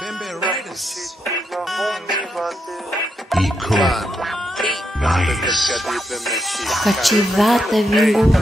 Bembe Riders. Икон. Найс. Качевата вингу.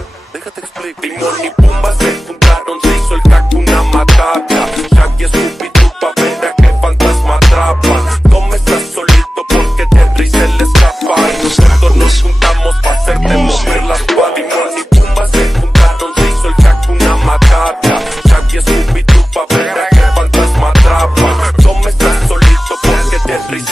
Лимон и бомба,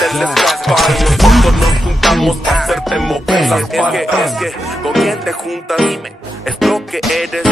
escapa Y nosotros nos juntamos pa' hacerte mover las que, es que, ¿con quién te juntas? Dime, es lo que eres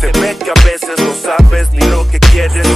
Se ve que a veces no sabes ni lo que quieres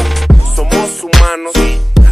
Somos humanos,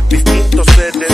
distintos seres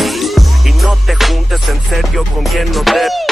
Y no te juntes en serio con quien no debes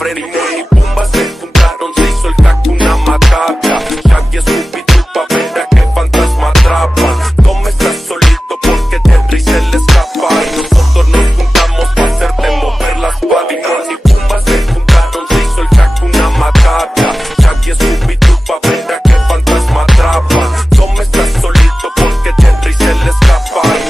arriba y pa'l frente. Y Pumba se juntaron, se hizo el Hakuna Matata Shaggy es Scooby-Doo pa' ver a qué fantasma atrapa. Tom está solito porque Terry se le escapa. Y nosotros nos juntamos pa' hacerte mover las patas y Pumba se juntaron, se hizo el Hakuna Matata Shaggy es Scooby-Doo pa' ver a qué fantasma atrapa. Tom está solito porque Terry se le escapa. Y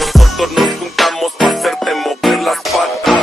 nosotros nos juntamos pa' hacerte mover las patas